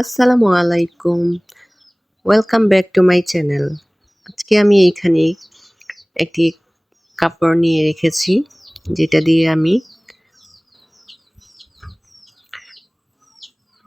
আসসালামু আলাইকুম। Welcome back to my channel আজকে আমি এইখানে একটি কাপড় নিয়ে রেখেছি, যেটা দিয়ে আমি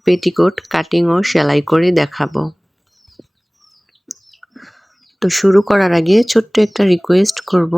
পেটিকোট কাটিং ও সেলাই করে দেখাবো। তো শুরু করার আগে ছোট্ট একটা রিকোয়েস্ট করব।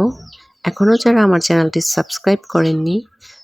এখনও যারা আমার চ্যানেলটি সাবস্ক্রাইব করেননি,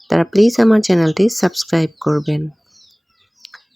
তারা প্লিজ আমার চ্যানেলটি সাবস্ক্রাইব করবেন।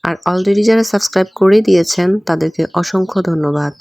আর অলরেডি যারা সাবস্ক্রাইব করে দিয়েছেন, তাদেরকে অসংখ্য ধন্যবাদ।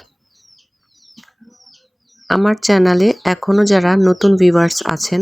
আমার চ্যানেলে এখনও যারা নতুন ভিউয়ার্স আছেন,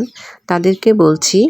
তাদেরকে বলছি,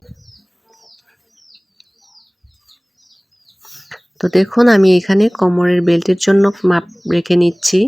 তো দেখুন আমি এখানে কোমরের বেল্টের জন্য মাপ রেখে নিচ্ছি।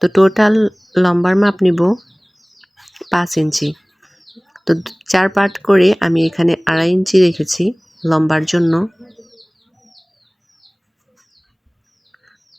তো টোটাল লম্বার মাপ নিব পাঁচ ইঞ্চি। তো চার পার্ট করে আমি এখানে আড়াই ইঞ্চি রেখেছি লম্বার জন্য।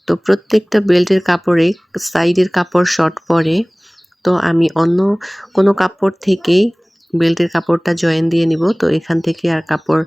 তো প্রত্যেকটা বেল্টের কাপড়ে সাইডের কাপড় শর্ট পরে, তো আমি অন্য কোনো কাপড় থেকেই বেল্টের কাপড়টা জয়েন দিয়ে নিব। তো এখান থেকে আর কাপড়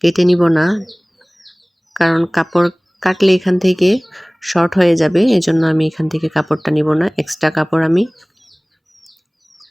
কেটে নিব না, কারণ কাপড় কাটলে এখান থেকে শর্ট হয়ে যাবে, এজন্য আমি এখান থেকে কাপড়টা নিব না। এক্সট্রা কাপড় আমি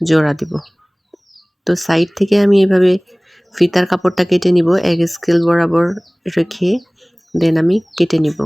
জোড়া দিব। তো সাইড থেকে আমি এভাবে ফিতার কাপড়টা কেটে নিব, এক স্কেল বরাবর রেখে। দেন আমি কেটে নিব।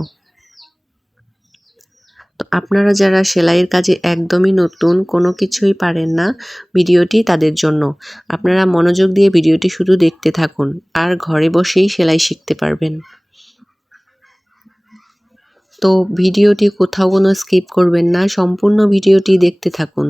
তো আপনারা যারা সেলাইয়ের কাজে একদমই নতুন, কোনো কিছুই পারেন না ভিডিওটি তাদের জন্য। আপনারা মনোযোগ দিয়ে ভিডিওটি শুধু দেখতে থাকুন, আর ঘরে বসেই সেলাই শিখতে পারবেন। তো ভিডিওটি কোথাও কোনো স্কিপ করবেন না, সম্পূর্ণ ভিডিওটি দেখতে থাকুন।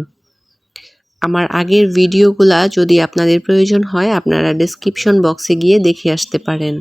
আমার আগের ভিডিওগুলা যদি আপনাদের প্রয়োজন হয়, আপনারা ডেসক্রিপশন বক্সে গিয়ে দেখে আসতে পারেন।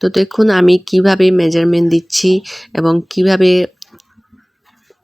তো দেখুন, আমি কীভাবে মেজারমেন্ট দিচ্ছি এবং কীভাবে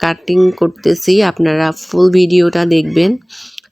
কাটিং করতেছি, আপনারা ফুল ভিডিওটা দেখবেন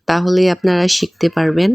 তাহলে আপনারা শিখতে পারবেন।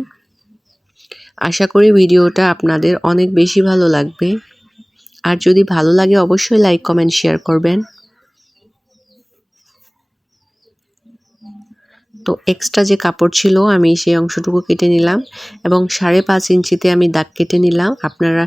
আশা করি ভিডিওটা আপনাদের অনেক বেশি ভালো লাগবে। আর যদি ভালো লাগে, অবশ্যই লাইক কমেন্ট শেয়ার করবেন। তো এক্সট্রা যে কাপড় ছিল, আমি সেই অংশটুকু কেটে নিলাম এবং সাড়ে পাঁচ ইঞ্চিতে আমি দাগ কেটে নিলাম। আপনারা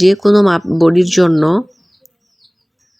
যে কোনো মাপ বডির জন্য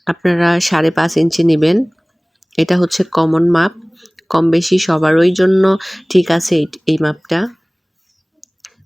আপনারা সাড়ে পাঁচ ইঞ্চি নেবেন। এটা হচ্ছে কমন মাপ। কম বেশি সবারই জন্য ঠিক আছে এই মাপটা।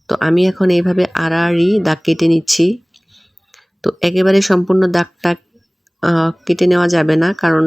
তো আমি এখন এইভাবে আড়াআড়ি দাগ কেটে নিচ্ছি। তো একেবারে সম্পূর্ণ দাগটা কেটে নেওয়া যাবে না কারণ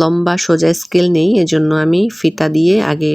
লম্বা সোজা স্কেল নেই। এজন্য আমি ফিতা দিয়ে আগে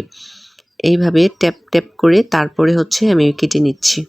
এইভাবে ট্যাপ ট্যাপ করে তারপরে হচ্ছে আমি কেটে নিচ্ছি।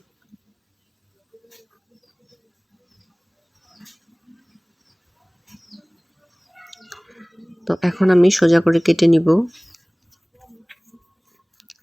তো এখন আমি সোজা করে কেটে নিব।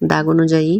দাগ অনুযায়ী।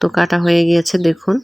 তো কাটা হয়ে গিয়েছে, দেখুন।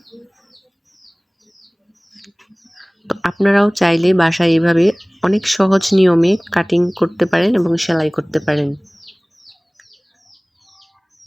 তো আপনারাও চাইলে বাসায় এভাবে অনেক সহজ নিয়মে কাটিং করতে পারেন এবং সেলাই করতে পারেন।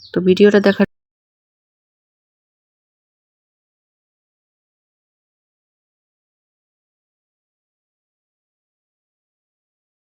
তো ভিডিওটা দেখার